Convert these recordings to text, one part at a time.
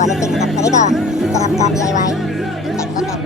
่อร์ตเลสซิ่งนะครับอันนี้ก็จะทำการ DIY แต่งรถครับ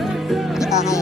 อันนี้ก็ให้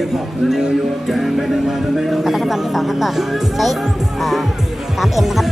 ฮิปฮอปนิวยอร์กแกงไม่ได้มาทำไมต้องแล้วก็ขั้นตอนที่สองครับก็ใช้อ่า 3M นะครับ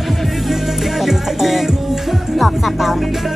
เป็นสเปรย์ลอกคราบกาวนะครับ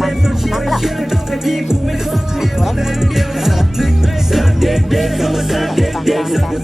มามาก็แล้วถูเลยถูเลอนเราจะทำรถ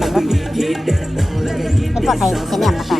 แต่งรถเป็นพวกไทเทเนียมนะครั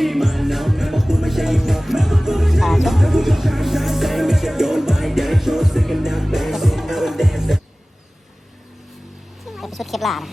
ลานะ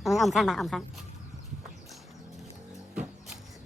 เอาไม่เอาข้างมาอาข้าง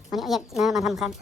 วันนี้เอาเนี่ยมามาทำข้าง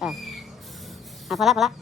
เออเอาพอละพอละ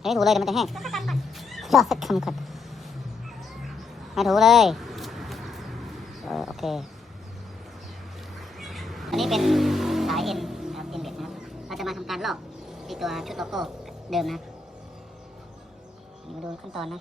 ให้ถูเลยเดี๋ยวมันจะแห้งรอสักคำก่อนมาถูเลยเออโอเค อันนี้เป็นสายเอ็นนะครับเอ็นเบ็ดนะครับ เราจะมาทำการลอกไอตัวชุดโลโก้เดิมนะ มาดูขั้นตอนนะ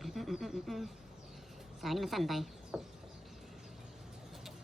อืมอืมอืมอืมอืมสายนี่มันสั้นไป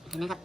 เห็นไหมครับ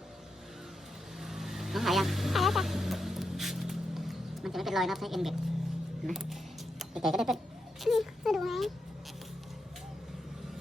น้องหายยังหายแล้วจ้ะมันจะไม่เป็นรอยนะใช้เอ็นเบ็ดเห็นไหมไกลๆก็ได้เป็นมาดูไง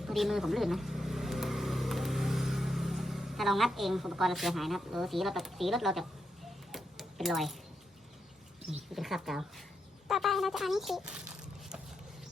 พอดีมือผมลื่นนะ ถ้าเรางัดเองอุปกรณ์เราเสียหายนะครับหรือสีรถสีรถเราจะเป็นรอย นี่เป็นคราบกาวต่อ ไปเราจะเอานิ้วชี้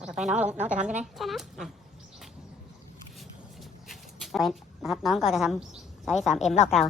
ต่อไปน้องลงน้องจะทำใช่ไหมใช่ไหมต่อไปนะครับน้องก็จะทำใช้ 3M ลอกกาว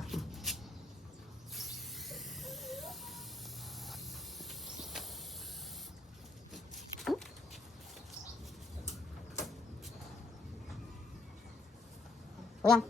รู้ยัง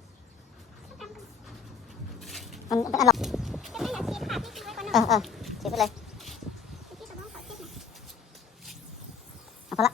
มันเป็นอันหรอกจะไม่เหลือชี้ค่ะที่ทิ้งไว้ก่อนเอเนาะอเออเช็ดไปเลย ที่สมองขอชี้หน่อย เอาพอละ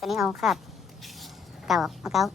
ตอนนี้ เอาคราบกาวออกเอากาว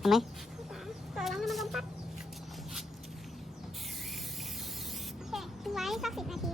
ทำไหมที่สามปล่อยลงให้มันลมพัดโอเคทิ้งไว้สักสิบนาที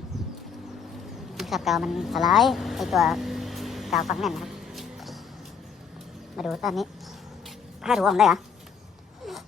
คราบกาวมันสลายไอตัวกาวฝังแน่นนะครับ มาดูตอนนี้ผ้าถูผมได้เหรอ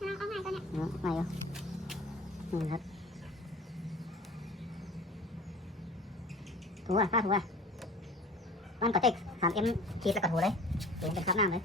เราเอาง่ายก่อนเนี่ยอืมมาอยู่นี่ครับถูอะผ้าถูอะมันก็เต็กสามเอ็มขีดแล้วก็ถูเลยถูเป็นคราบน้ำเลย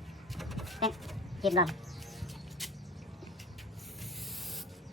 เต็กขีดลอง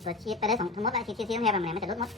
ตัวขีดไปได้สองทั้งหมดแล้วขีดขีดขีดต้องแทบแบบไหนมันจะลดหมด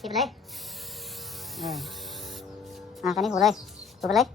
ขีดไปเลยเอออะตอนนี้ถูเลยถูไปเลย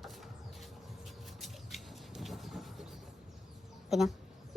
หนู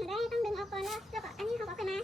ได้ต้องดึงออกก่อนแล้วแล้วก็อันนี้เขาก็ขึ้นมา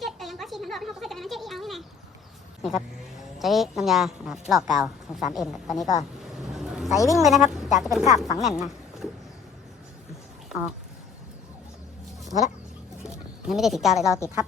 เจ็ดแต่ยังก็ชี้ทั้งรอบแล้วเขาก็ค่อยจะมาเจ็ดอีกเอานี่ไงนี่ครับใช้น้ำยานะครับลอกกาวของ 3M ตอนนี้ก็ใส่วิ่งเลยนะครับ จากจะเป็นคราบฝังแน่นนะออกเอาละนี่ไม่ได้ติดกาวเลยเราติดทับ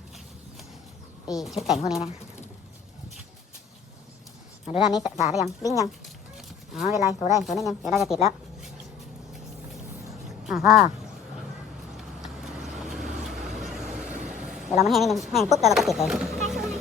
ไอชุดแต่งพวกนี้นะมาดูด้านนี้สะอาดหรือยังวิ่งยังอ๋อไม่เป็นไรถูได้ถูนิดนึงเดี๋ยวเราจะติดแล้วอ่าพอเดี๋ยวเรามาแห้งนิดนึงแห้งปุ๊บแล้วเราก็ติดเลยการชูนะ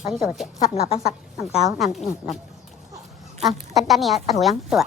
เอาที่สุดซับหลบไปซับน้ำกาวน้ำนี่น้ำ อะด้านด้านนี้เอาถูยังตัว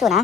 ตัวนะ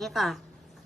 นี่ก็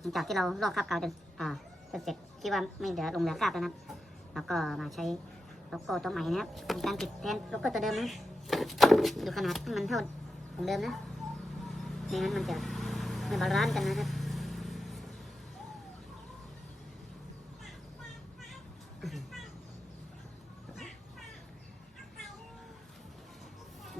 หลังจากที่เราลอกคราบกาวจนอ่าจนเสร็จคิดว่าไม่เหลือลงเหลือคราบแล้วนะครับแล้วก็มาใช้โลโก้ตัวใหม่นะครับมีการติดแทนโลโก้ตัวเดิมนะดูขนาดให้มันเท่าของเดิมนะไม่งั้นมันจะไม่บาลานซ์กันนะครับ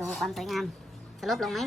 ดูความสวยงามจะลบลงไหม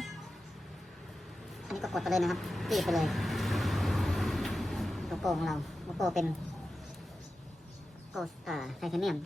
อันนี้ก็กดไปเลยนะครับตีไปเลยโลโก้ของเราโลโก้เป็นโกสอ่าไทเทเนียม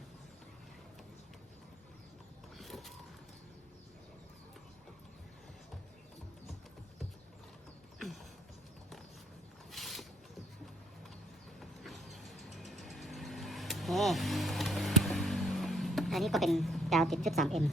อันนี้ก็เป็นกาวติดชุด 3M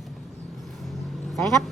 สวยไหมครับ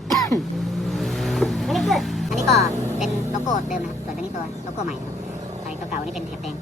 อันนี้คืออันนี้ก็เป็นโลโก้เดิมนะครับส่วนตัวนี้ตัวโลโก้ใหม่ครับไอ้ตัวเก่านี่เป็นแถบแดง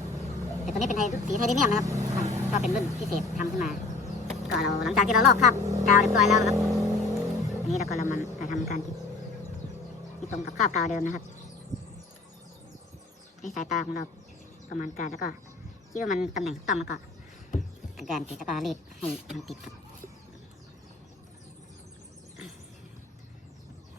แต่ตัวนี้เป็นไทยสีไทเทเนียมนะครับก็เป็นรุ่นพิเศษทำขึ้นมา ก็เราหลังจากที่เราลอกคราบกาวเรียบร้อยแล้วนะครับอันนี้เราก็เรามาทำการติดตรงกับคราบกาวเดิมนะครับให้สายตาของเราประมาณการแล้วก็คิดว่ามันตำแหน่งต้องแล้วก็การติดแล้วก็รีดให้มันติดครับ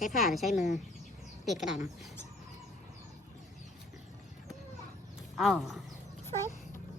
ใช้ผ้าหรือใช้มือติดก็ได้นะอ้าวสวย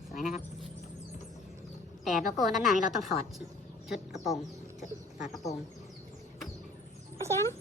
สวยนะครับ แต่โลโก้ด้านหน้านี่เราต้องถอดชุดกระโปรงชุดถอดกระโปรงโอเคแล้วนะ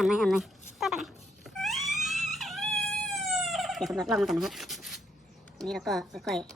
อเคแล้วนะอ่านไหมอ่านไหมต่อไปนะเดี๋ยวสำรวจล่องกันนะครับอันนี้เราก็ค่อยๆ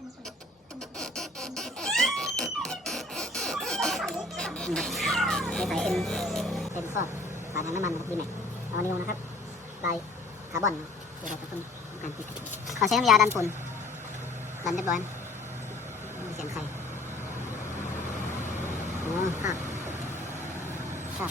นี่ครับใช้สายเอ็นเอ็นครอบฝาถังน้ำมันนะครับดีแม็กเอานิวนะครับลายคาร์บอนนะเดี๋ยวเราจะต้องทำการติดเขาใช้น้ำยาดันฝุ่นดันเรียบร้อยนะไม่มีเสียงใครอ๋อครับครับ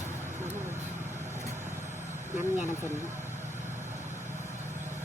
น้ำยาดันฝุ่นนะ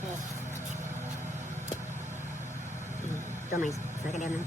ครับโอเคตัวใหม่สวยกว่าเดิมนะ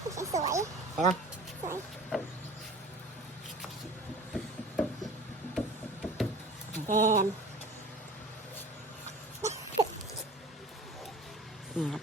โอเคสวย ไปแล้ว สวย แทน นี่ครับ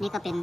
นี่ก็เป็น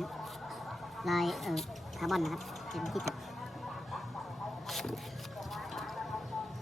ลายเอ่อคาร์บอนนะครับเป็นที่จับ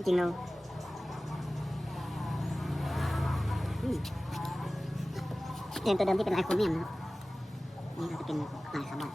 จริงเราอืมเอ็นตัวเดิมที่เป็นไอโครเมียมนะครับนี่ก็จะเป็นลายคาร์บอน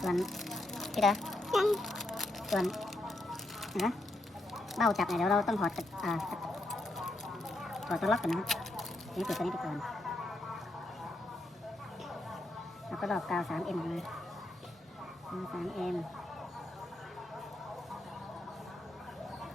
ส่วนพี่ดา ส่วนนะเบ้าจับเนี่ยเดี๋ยวเราต้องถอดอ่าถอดตัวล็อกกันนะครับนี่ติดตัวนี้ไปก่อนแล้วก็รอบกาว 3M นะกาว 3M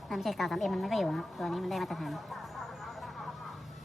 ถ้าไม่ใช่กาว 3M มันไม่ค่อยอยู่นะครับ ตัวนี้มันได้มาตรฐาน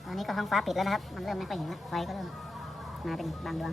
ตอนนี้ก็ท้องฟ้าปิดแล้วนะครับ มันเริ่มไม่ค่อยเห็นแล้วไฟก็เริ่มมาเป็นบางดวง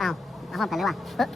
อ้าวเอาพร้อมกันเลยว่ะเฮ้ย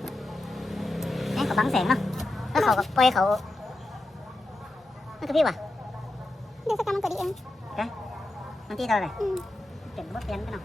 แม่งเขาบังแสงเนาะ แล้วเขาก็ปล่อยเขา มันก็พี่ว่ะเดี๋ยวสกรรมมันกดดีเองบางทีเราอะไรอืมเปลี่ยนบทเปลี่ยนกันเนาะ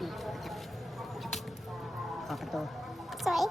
นี่จับขอบประตู สวย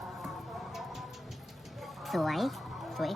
สวย สวย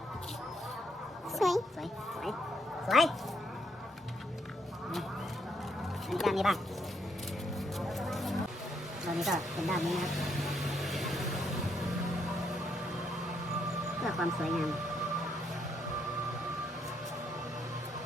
เพื่อความสวยงาม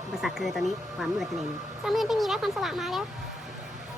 อุปสรรคคือตอนนี้ความมืดนั่นเองความมืดไม่มีแล้วความสว่างมาแล้ว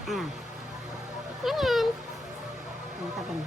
อ่างามงามอันนี้ก็เป็น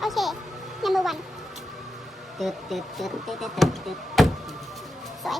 โอเค number one ตืดตืดตืดตืดตืดตืดตืดสวย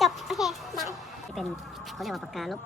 จบโอเคได้ที่เป็นเขาเรียกว่าปากกาลบ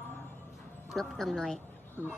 ลบลงรอยอืม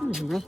อืมเว้ย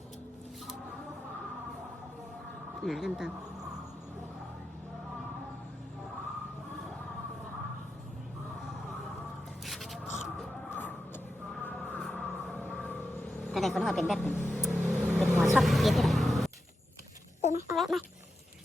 หนากันเปล่า แต่ในคนที่มาเป็นแบบเป็นเป็นหัวชอบกินที่ไหนเออมาเอาแล้วมา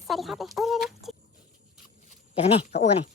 สวัสดีครับเลยเออเดี๋ยวเดี๋ยวกันแน่ก็อู้กันแน่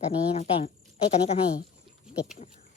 ตัวนี้น้องแป้งเอ้ยตัวนี้ก็ให้ติด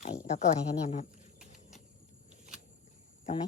ไอ้โลโก้ไทเทเนียมนะครับ ตรงไหม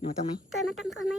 หนูตรงไหมเกิดมาตั้งก่อนไหม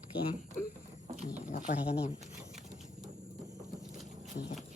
โอเคนะนี่โลโก้ไทเทเนียมนี่ครับสาย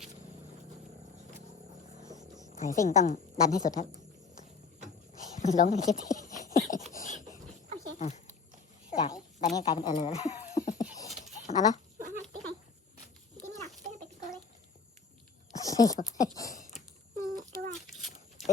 ซิ่งต้องดันให้สุดครับลงในคลิปโอเคอะสวยตอนนี้กลายเป็นเออเลอแล้วทำอะไรละมาให้ที่ไหนที่นี่ล่ะที่เป็นโกเลยนี่ดูว่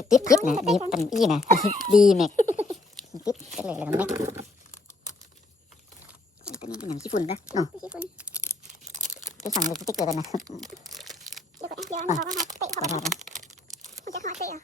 าติ๊บคลิปนะดีเป็นอี้นะดีแม็กติ๊บก็เลยแล้วแม็กตัวนี้เป็นหนังญี่ปุ่นปะอ๋อพี่คุณจะสั่งเลยสติ๊กเกอร์กันนะเดี๋ยวก่อนเดี๋ยวเขาก็มาเตะเขาขอไป โทษนะ คุณจะหอเตะเหรอ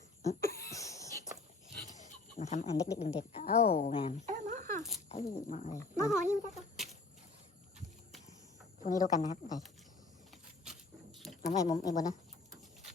มา ทำอันเด็กๆเด็กๆโอ้งามเออหมอหอเอ้ยเหมาะเลยหมอหอนี่มันจะพรุ่งนี้ดูกันนะครับไปน้องไอ้มุมไอ้บนนะ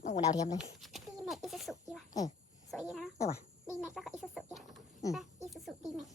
โอ้ดาวเทียมเลยดีแม็กอีซูซูดีว่ะเออสวยดีนะเออว่ะดีแม็กแล้วก็อีซูซูดีอืมนะอีซูซูดีแม็ก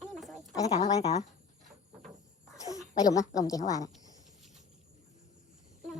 อันนี้มาสวยไปกันกลางไปกันกลางไปหลุมนะหลุมจริงเขาว่านะ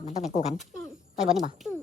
มันต้องเป็นกูกันอืมไปบนนี่บ่อืม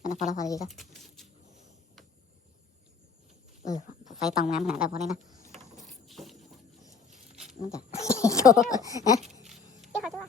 อันนั้นพอแล้วพอดีซะเออ ไฟตองน้ำขนาดเราพอได้นะมันจะโชว์เดี๋ยวเขาจะว่า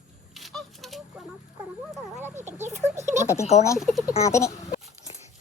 เอ๊ะเขากลัวมากลัวมากกลัวว่าเรามีเป็นอีซูดีมันเป็นปิงโกไงอ่าตัวนี้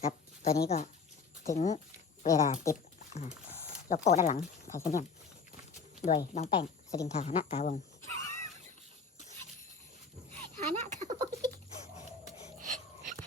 ครับตัวนี้ก็ถึงเวลาติดอ่าโลโก้ด้านหลังไทเทเนียมโดยน้องแป้งสดินทานะกาวงฐานะเขา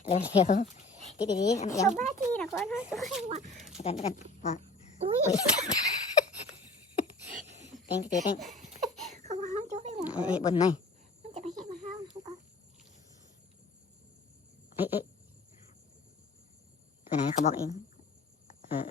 เร็วๆติดดีๆอันชายังวบ้านที่นะคนเขาจะให้ว่ากันกันอุ้ยเป้งตีเป้งเขาว่าเขาจะให้ว่าเอ้ยบนหน่ อยมันจะไปเห็นมาห้าวเขาก็เอ้ยเอ้ยไปไหนเขาบอกเองเออ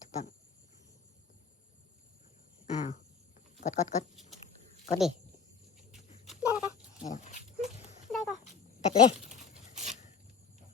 ถูกต้องอ้าวกดกดกดกดดิ ได้แล้วปะได้ปะ กดเลย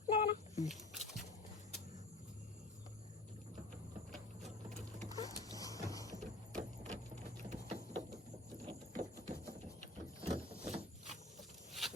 ได้แล้วนะ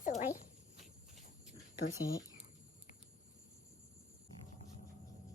สวย ตู้เซ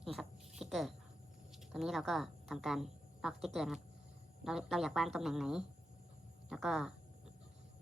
นี่ครับสติ๊กเกอร์ ตัวนี้เราก็ทำการลอกสติ๊กเกอร์นะครับ เราเราอยากวางตำแหน่งไหน แล้วก็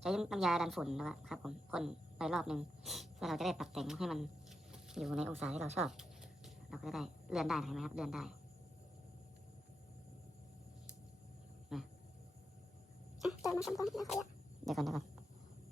ใช้น้ำยาดันฝุ่นนะครับผมพ่นไปรอบหนึ่งเพื่อเราจะได้ปรับแต่งให้มันอยู่ในองศาที่เราชอบ เราก็จะได้เลื่อนได้เห็นไหมครับ เลื่อนได้อะเติมมาทำก่อนนะขยะเดี๋ยวก่อนเดี๋ยวก่อน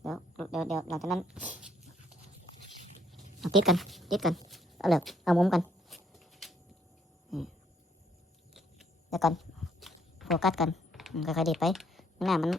เดี๋ยวเดี๋ยวเดี๋ยวหลังจากนั้นเอา ติดกันติดกันเอาเหลือกเอามุมกันเดี๋ยวก่อนโฟกัสกันค่อยๆดีดไปหน้ามัน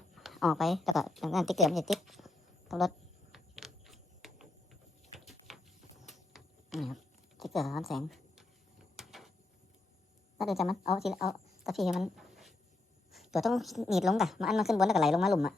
ออกไปแล้วก็หลังากนั้นติ๊กเกอร์มันจะติดต้องลดนี่ครับติ๊กเกอร์สะท้อนแสงแล้วเดี๋ยวจะมันเอาทีละเอาตะพีให้มันตัวต้องหนีดลงกะมันอันมันขึ้นบนแล้วก็ไหลลงมาหลุมอะ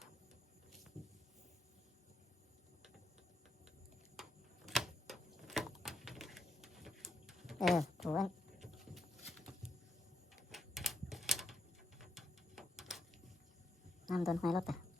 เออถูกแล้ว น้ำโดนหอยรถอะ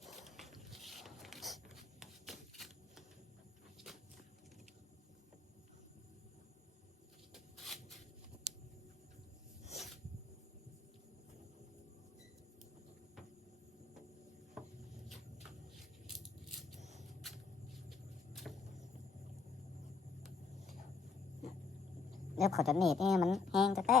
ขาจะหนีบนี่ยมันแห้งแต่แต่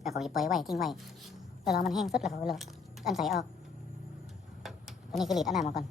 แล้วเขาจะปล่อยไว้ทิ้งไว้แล้วรอมันแห้งสุดแล้วเขาก็เลยอันใส่ออกตัวนี้คือหลีดอันน้ำมาก่อน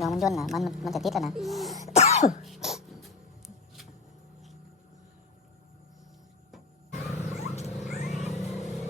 ลองมันย่นนะมันมันจะติดอะนะ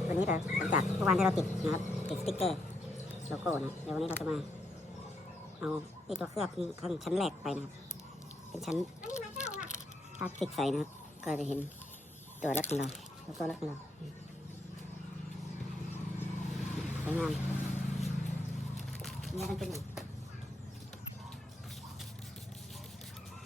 เก็หลังจากเมื่อวานที่เราติดนะครับติดสติ๊กเกอร์โลโก้นะเดี๋ยววันนี้เราจะมา เอาไอตัวเคลือบข้างชั้นแรกไปนะครับเป็นชั้นพลาสติกใสนะครับก็จะเห็นตัวรถของเราโลโก้รถของเราสวยงามนี่มันเป็นอย่ง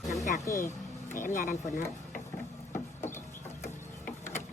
หลังจากที่ใส่น้ำยาดันฝุ่นนะ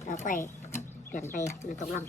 เราค่อยหย่อนไปมันตรงร่อง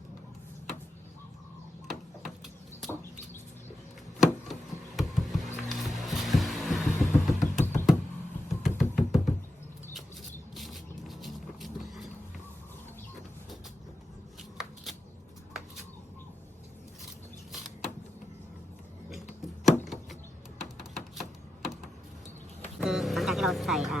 คือหลังจากที่เราใส่อ่า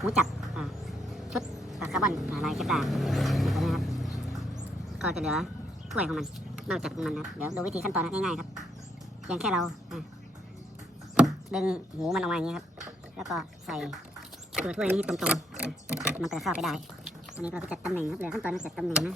หมูจับอ่าชุดอ่าคาร์บอนอ่า ลายเก็บดาตัวนี้ครับก็จะเหลือถ้วยของมัน นอกจากมันนะเดี๋ยวดูวิธีขั้นตอนนะง่ายๆครับเพียงแค่เราดึงหูมันออกมาอย่างนี้ครับ แล้วก็ใส่ตัวถ้วยนี้ตรงๆมันจะเข้าไปได้อันนี้เราก็จัดตำแหน่งครับเหลือขั้นตอนการจัดตำแหน่งนะ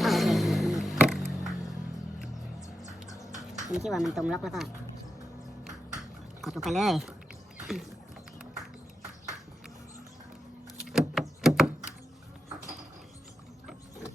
เข้าโอเคผมคิดว่ามันตรงล็อกแล้วก็กดลงไปเลย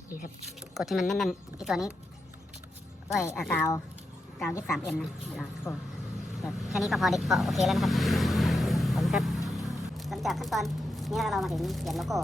นี่ครับ กดที่มันแน่นๆไอตัวนี้ด้วยอ่ากาวกาวยี่สามเอ็มนะเดี๋ยวรอสักครู่แค่นี้ก็พอดีพอโอเคแล้วนะครับผมครับหลังจากขั้นตอนนี้เรามาถึงเขียนโลโก้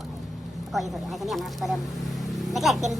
โลโก้อินสุไอเทเนียมนะครับตัวเดิมแรกๆเป็น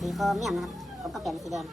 สีโครเมียมนะครับผมก็เปลี่ยนเป็นสีแดง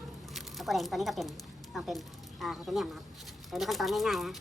โลโก้แดงตัวนี้ก็เป็นต้องเป็นอ่าไอเทเนียมนะครับเดี๋ยวดูขั้นตอนง่ายๆนะ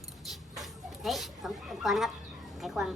เฮ้ยสองอุปกรณ์นะครับไขควง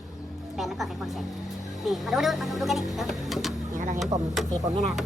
แปนแล้วก็ไขควงเสร็จนี่มาดูดูมาดูดูกันนี่เดี๋ยวนี่เราเห็นปุ่มสีปุ่มนี่นะ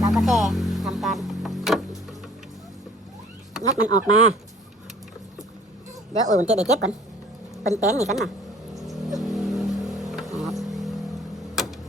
เราก็แค่ทำการงัดมันออกมา เดี๋ยวเออมันจะได้เจ็บก่อนเป็นแป้งนี่กันนะ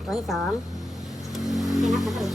ตัวที่สองนี่นับมันเลย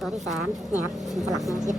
ตัวที่สามนี่ครับสลักนะยึด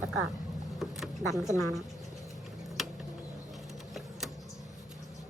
แล้วก็ดันขึ้นมานะ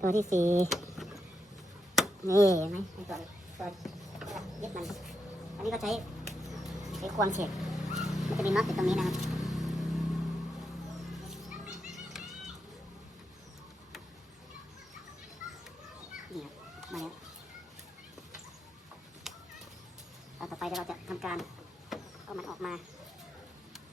ตัวที่สี่นี่เห็นไหมตัวตัว ยึดมัน อันนี้ก็ใช้ใช้ควงเฉดมันจะมีน็อตอยู่ตรงนี้นะครับนี่ครับมาแล้วแล้วต่อไปเดี๋ยวเราจะทำการเอามันออกมา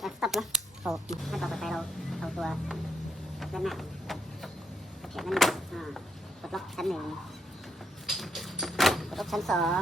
แล้วตับละโอ้ขั้นตอนต่อไปเราเอาตัวด้านหน้าเขียนนั่นหนึ่งอ่ากดล็อกชั้นหนึ่งกดล็อกชั้น สอง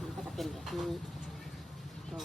มันก็จะเป็นแบบนี้ตัว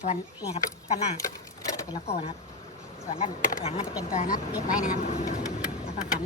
ส่วนเนี่ยครับด้านหน้าเป็นโลโก้นะครับ ส่วนด้านหลังมันจะเป็นตัวน็อตยึดไว้นะครับ แล้วก็ขัน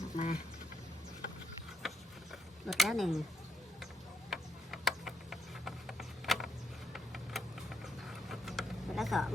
ออกมาหลุดแล้วหนึ่งแล้วสอง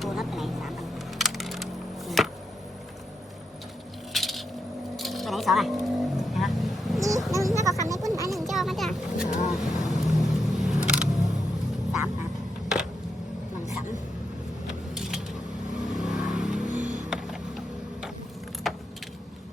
ปูนับไปไหนสามอันอืมไปไหนสองอะ นี่หนึ่งแล้วก็คำในกุ้นอันหนึ่งจะออกมาจาก อ๋อสามครับหนึ่งสาม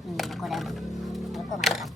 นี่แล้วก็เดิมแล้วก็มาครับ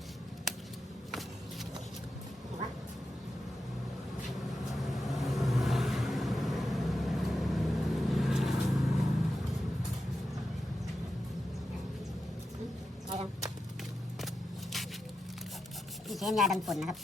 เห็นปะ ใช่ครับ นี่ใช้ยาดันฝุ่นนะครับ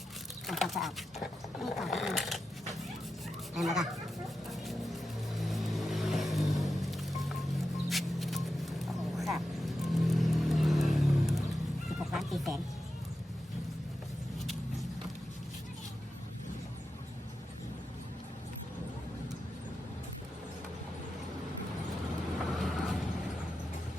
ทำความสะอาดนี่ก่อนนิดนึงเ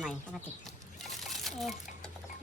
มีโลโก้ใหม่เข้ามาติดเอ๊ะ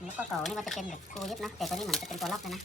โลโก้เก่านี่มันจะเป็นแบบสกรูยึดนะ แต่ตัวนี้เหมือนจะเป็นตัวล็อกเลยนะ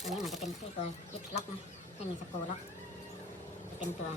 ตัวนี้เหมือนจะเป็นที่ตัวยึดล็อกนะไม่มีสกรูล็อกจะเป็นตัว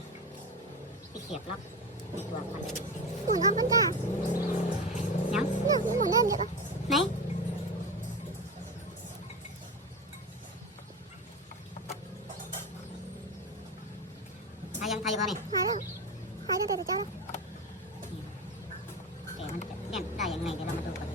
ที่เสียบล็อกในตัวของมันเลยหมุนเอาเพิ่นจ้ายังเนี่ยหมุนเล่นเดี๋ยวปะไหนทายยังทายอยู่ป่ะนี่ มาแล้วหายตั้งแต่ตัวเจ้าแล้ว แต่มันจะเล่นได้ยังไงเดี๋ยวเรามาดูกัน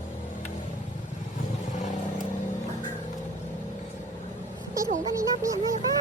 มีถุงก็มีนอกมีอย่างเลยค่ะ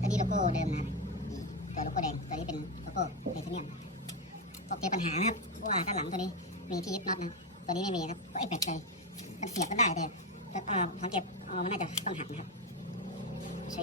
ตัวนี้โลโก้เดิมนะนี่ตัวโลโก้แดง ตัวนี้เป็นโลโก้เทเทเนียมโอเคปั ญหานะครับว่าด้านหลังตัวนี้มีที่ยึดน็อตนะตัวนี้ไม่มีครับก็ไอ้เป็ดเลยมันเสียบก็ได้แต่แต่เอ่อทางเก็บเอ่อมันน่าจะต้องหักนะครับใช้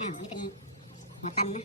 อ้าวนี่เป็นหัวตันนะ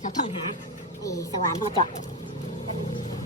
เราต้องหาไอ้สว่านมาเจาะ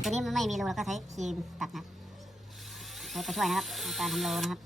ตัวนี้มันไม่มีรูเราก็ใช้ครีมตัดนะใช้ไปช่วยนะครับในการทำโลนะครับ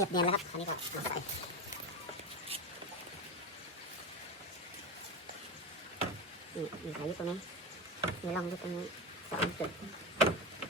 เรียบเนียนแล้วครับอันนี้ก็มาใส่นี่มีสายยึดตรงนี้มีร่องยึดตรงนี้สองจุด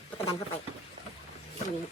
แล้วก็ดันเข้าไปที่นี้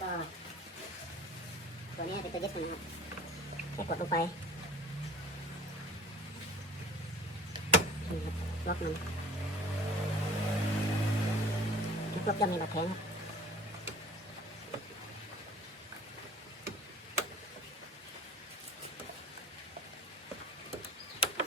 ก็ตัวนี้เป็นตัวยึดตรงนี้ครับกดลงไปล็อกมันล็อกจะมีบาดแผลครับ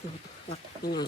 ล็อกยังไง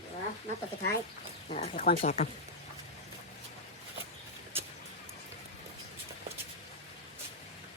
เดี๋ยวนัดตัวสุดท้ายเดี๋ยวเอาไปควงแฉกกัน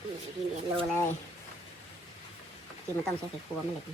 นี่ที่เนียนโลเลยที่มันต้องใช้ไขควงไม่เหล็ก